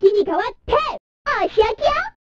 月に代わって、お仕置きよ。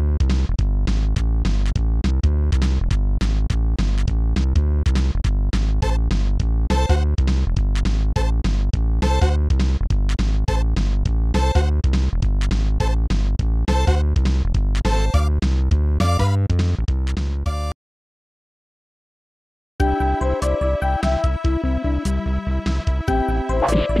Bye.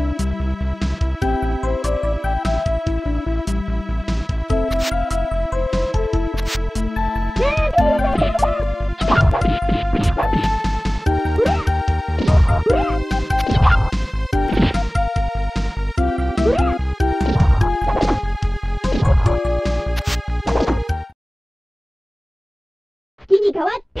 代わって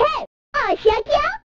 お仕置きよ。